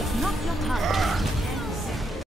Not your time.